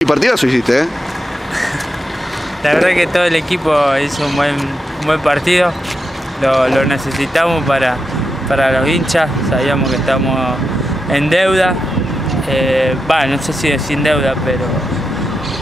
Y partidazo hiciste, ¿eh? La verdad que todo el equipo hizo un buen, buen partido, lo, necesitamos para, para los hinchas, sabíamos que estamos en deuda, eh, no sé si sin deuda, pero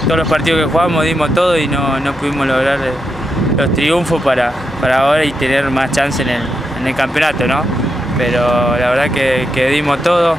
todos los partidos que jugamos dimos todo y no, no pudimos lograr eh, los triunfos para, para ahora y tener más chance en el, en el campeonato, ¿no? Pero la verdad que, dimos todo,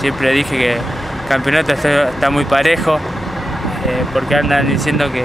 siempre dije que el campeonato está muy parejo, eh, porque andan diciendo que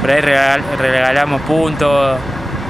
por ahí regal- regalamos puntos,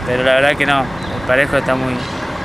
pero la verdad que no, el parejo está muy,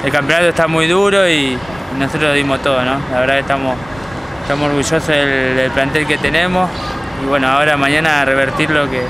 el campeonato está muy duro y nosotros dimos todo, ¿no? La verdad que estamos, estamos orgullosos del, del plantel que tenemos y bueno, ahora mañana revertir lo que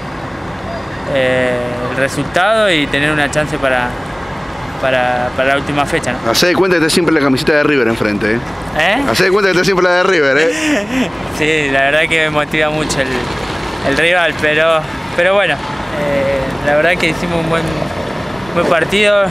eh, el resultado y tener una chance para, para, para la última fecha, ¿no? Hacé de cuenta que está siempre la camiseta de River enfrente, ¿eh? ¿Eh? Hacé de cuenta que está siempre la de River, ¿eh? Sí, la verdad que me motiva mucho el, el rival, pero, pero bueno, eh, la verdad que hicimos un buen, buen partido,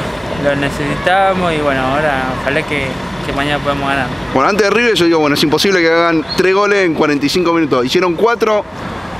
lo necesitábamos y bueno, ahora ojalá que, que mañana podamos ganar. Bueno, antes de River yo digo, bueno, es imposible que hagan tres goles en 45 minutos. Hicieron cuatro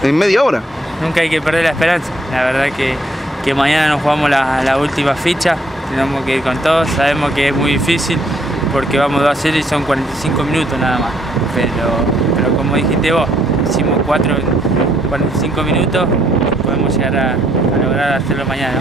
en media hora. Nunca hay que perder la esperanza, la verdad que, que mañana nos jugamos la, la última ficha, tenemos que ir con todos, sabemos que es muy difícil porque vamos 2 a 0 y son 45 minutos nada más, pero, pero como dijiste vos, hicimos 4 en 45 minutos, podemos llegar a, lograr hacerlo mañana.